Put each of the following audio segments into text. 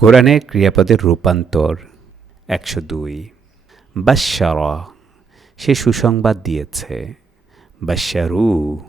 কোরআনে ক্রিয়াপদের রূপান্তর একশো দুই। বাশারা সে সুসংবাদ দিয়েছে। বাশারু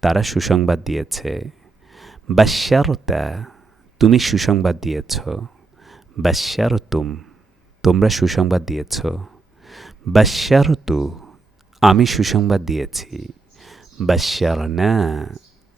তারা সুসংবাদ দিয়েছে। বাশারতা তুমি সুসংবাদ দিয়েছ। বাশারতুম তোমরা সুসংবাদ দিয়েছ। বাশারতু আমি সুসংবাদ দিয়েছি। বাশারনা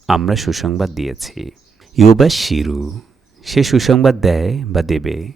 আমরা সুসংবাদ দিয়েছি। ইউবাশিরু সে সুসংবাদ দেয় বা দেবে?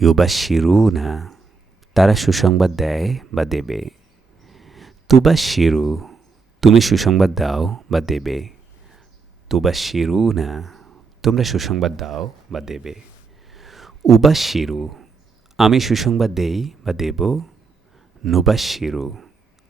ইউবা শিরু না তারা সুসংবাদ দেয় বা দেবে? তুবা শিরু তুমি সুসংবাদ দাও বা দেবে? তুবা শিরু না তোমরা সুসংবাদ দাও বা দেবে? উবা শিরু আমি সুসংবাদ দেই বা দেব? নুবা শিরু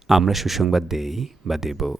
আমরা সুসংবাদ দেই বা দেব?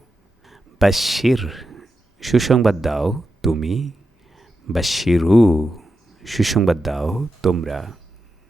বাশির সুসংবাদ দাও তুমি বাশিরু সুসংবাদ দাও তোমরা।